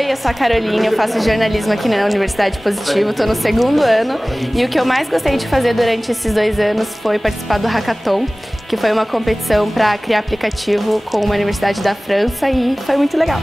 Oi, eu sou a Caroline, eu faço jornalismo aqui na Universidade Positivo, estou no segundo ano e o que eu mais gostei de fazer durante esses dois anos foi participar do Hackathon, que foi uma competição para criar aplicativo com uma universidade da França e foi muito legal.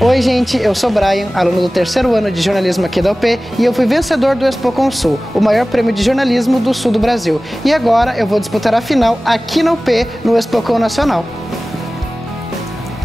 Oi, gente, eu sou Brian, aluno do terceiro ano de jornalismo aqui da UP e eu fui vencedor do Expo Consul, o maior prêmio de jornalismo do sul do Brasil. E agora eu vou disputar a final aqui na UP, no Expocon Nacional.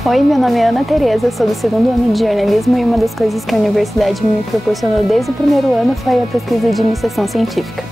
Oi, meu nome é Ana Tereza, sou do segundo ano de jornalismo e uma das coisas que a universidade me proporcionou desde o primeiro ano foi a pesquisa de iniciação científica.